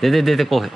出て出てこう。よ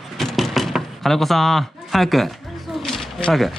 金子さん早く。早く。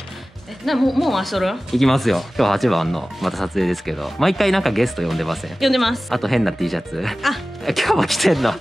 えなもうもう回しとる？行きますよ。今日8番のまた撮影ですけど。毎回なんかゲスト呼んでません？呼んでます。あと変な T シャツ。あ。今日も着てんの？こ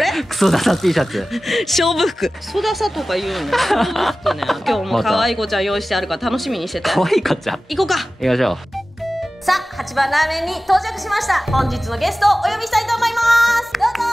れ？クソダサ T シャツ。勝負服。ソダサとか言うね 勝負服ね今日も可愛い子ちゃん用意してあるから楽しみにしてて。可愛い子ちゃん。行こうか。行きましょう。さあ8番ラーメンに到着しました。本日のゲストをお呼びしたいと思います。どうぞ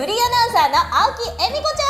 フリーアナウンサーの青木恵美子ちゃん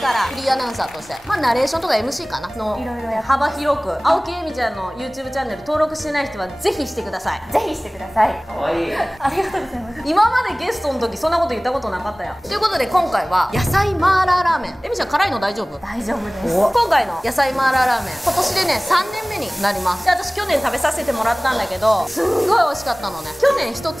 からフリーアナウンサーとして。まあナレーションとか MC かな。のいろいろやっ幅広く。青木恵美ちゃんの YouTube チャンネル登録してない人はぜひしてください。ぜひしてください。可愛い ありがとうございます。今までゲストの時そんなこと言ったことなかったよということで今回は野菜マーラーラーメン。恵美ちゃん辛いの大丈夫？大丈夫です。今回の野菜マーラーラーメン。今年でね3年目になります。で私去年食べさせてもらったんだけどすんごい美味しかったのね。去年一つ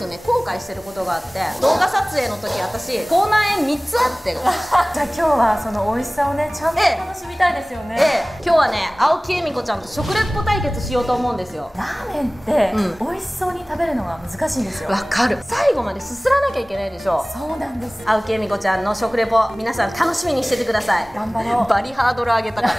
ね後悔してることがあって動画撮影の時私口内炎3つあって。じゃあ今日はその美味しさをねちゃんとええ。楽しみたいですよね、で今日はね青木恵美子ちゃんと食レポ対決しようと思うんですよ。ラーメンって、う美味しそうに食べるのが難しいんですよ。わかる。最後まですすらなきゃいけないでしょ。そうなんです。青木恵美子ちゃんの食レポ皆さん楽しみにしててください。頑張ろう。バリハードル上げたから。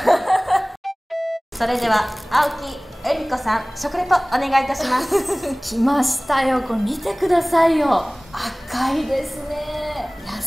それでは青木恵美子さん食レポお願いいたします。来ましたよ。これ見てくださいよ。赤いですね。野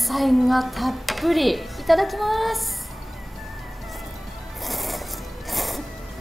菜がたっぷり。いただきます。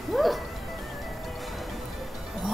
う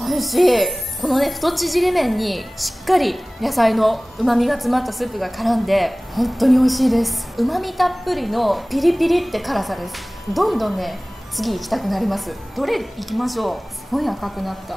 ん。美味しい。このね太縮れ麺にしっかり野菜のうまみが詰まったスープが絡んで本当に美味しいです。うまみたっぷりのピリピリって辛さです。どんどんね次行きたくなります。どれ行きましょう。すごい赤くなった。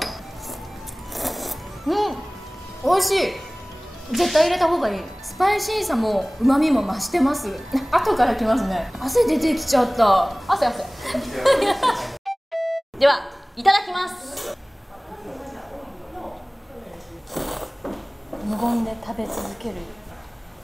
うん。美味しい。絶対入れた方がいい。スパイシーさもうまみも増してます。後からきますね。汗出てきちゃった。汗汗。ではいただきます。無言で食べ続ける。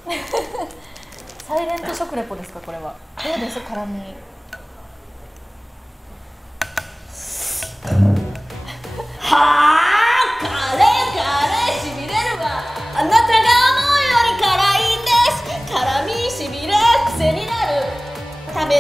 サイレント食レポですかこれは。どうです？辛み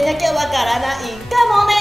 なきゃわからないかもね。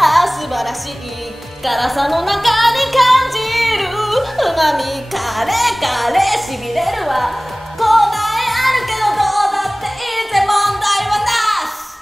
ああ素晴らしい辛さの中に感じる。うまみカレーカレーしびれるわ。口内あるけどどうだっていいぜ問題はなし。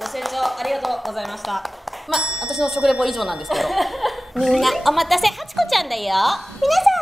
ご清聴ありがとうございました。まあ私の食レポ以上なんですけど。みんなお待たせ。ハチコちゃんだよ。皆さ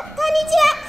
んこんにちは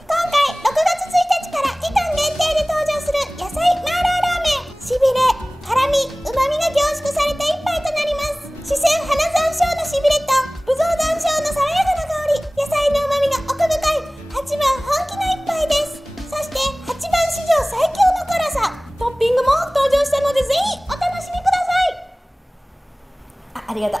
ありがとう。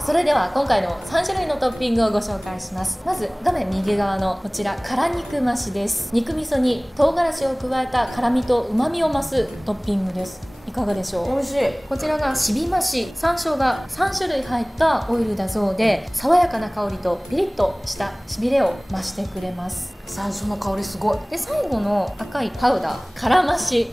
それでは今回の3種類のトッピングをご紹介します。まず画面右側のこちら辛肉増しです。肉味噌に唐辛子を加えた辛みと旨味を増すトッピングです。いかがでしょう？美味しい。こちらがしび増し山椒が3種類入ったオイルだそうで爽やかな香りとピリッとしたしびれを増してくれます。山椒の香りすごい。で最後の赤いパウダー辛増し。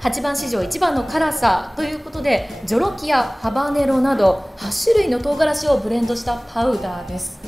8番史上一番の辛さということでジョロキアハバネロなど8種類の唐辛子をブレンドしたパウダーです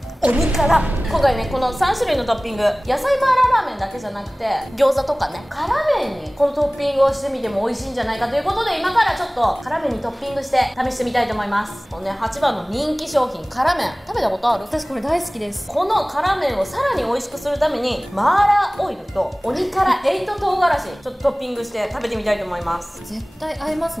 鬼辛今回ねこの3種類のトッピング野菜マーラーラーメンだけじゃなくて餃子とかね辛麺にこのトッピングをしてみても美味しいんじゃないかということで今からちょっと辛麺にトッピングして試してみたいと思います。このね8番の人気商品辛麺。食べたことある？私これ大好きです。この辛麺をさらに美味しくするためにマーラーオイルと鬼辛エイト唐辛子ちょっとトッピングして食べてみたいと思います。絶対合います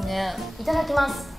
ね。いただきます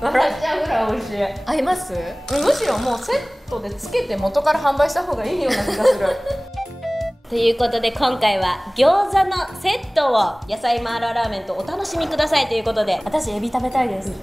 笑っちゃうぐらい美味しい。合います？むしろもうセットでつけて元から販売した方がいいような気がする。ということで今回は餃子のセットを野菜マーラーラーメンとお楽しみくださいということで私エビ食べたいです。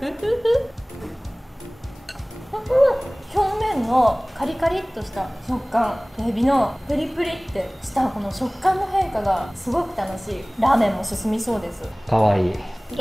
表面のカリカリっとした食感エビのプリプリってしたこの食感の変化がすごく楽しい。ラーメンも進みそうです。可愛い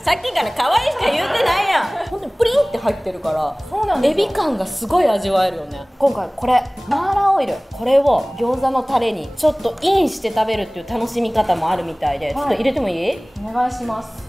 さっきから可愛いしか言ってないやんほんとにプリンって入ってるからそうなんエビ感がすごい味わえるよね。今回これマーラーオイル。これを餃子のタレにちょっとインして食べるっていう楽しみ方もあるみたいで、い。ちょっと入れてもいい？お願いします。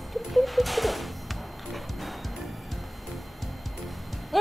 うん。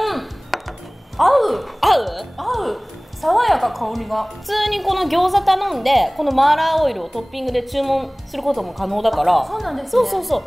合う。合う？合う。爽やか香りが。普通にこの餃子頼んでこのマーラーオイルをトッピングで注文することも可能だから。そうなんですね。そうそうそう。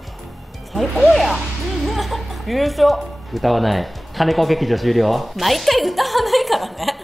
最高や 優勝。歌わない。金子劇場終了。毎回歌わないからね。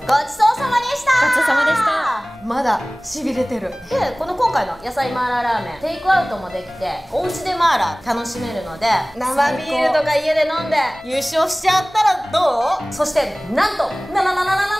ごちそうさまでした。ごちそうさまでした。まだしびれてる。でこの今回の野菜マーラーラーメンテイクアウトもできてお家でマーラー楽しめるので生ビールとか家で飲んで優勝しちゃったらどう？そしてなんとなななななななん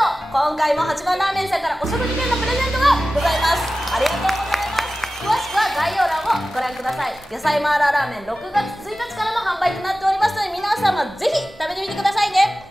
と今回も八番ラーメンさんからお食事覧ください。野菜マーラーラーメン6月1日からの販売となっておりますので皆様ぜひ食べてみてくださいね。